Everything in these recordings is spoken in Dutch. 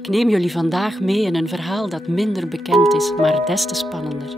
Ik neem jullie vandaag mee in een verhaal dat minder bekend is, maar des te spannender.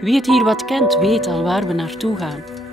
Wie het hier wat kent, weet al waar we naartoe gaan.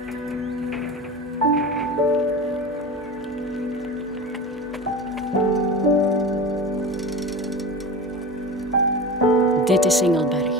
Dit is Singelberg.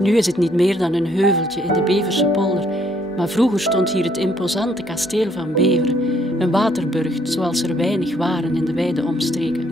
Nu is het niet meer dan een heuveltje in de Beverse polder, maar vroeger stond hier het imposante kasteel van Beveren, een waterburcht zoals er weinig waren in de wijde omstreken.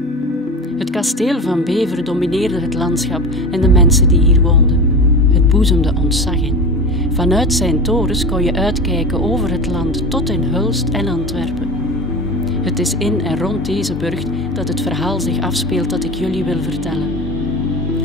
Het kasteel van Beveren domineerde het landschap en de mensen die hier woonden. Het boezemde ontzag in. Vanuit zijn torens kon je uitkijken over het land tot in Hulst en Antwerpen. Het is in en rond deze burcht dat het verhaal zich afspeelt dat ik jullie wil vertellen.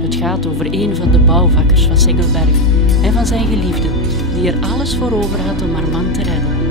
Het gaat over een van de bouwvakkers van Singelberg en van zijn geliefde, die er alles voor over had om haar man te redden.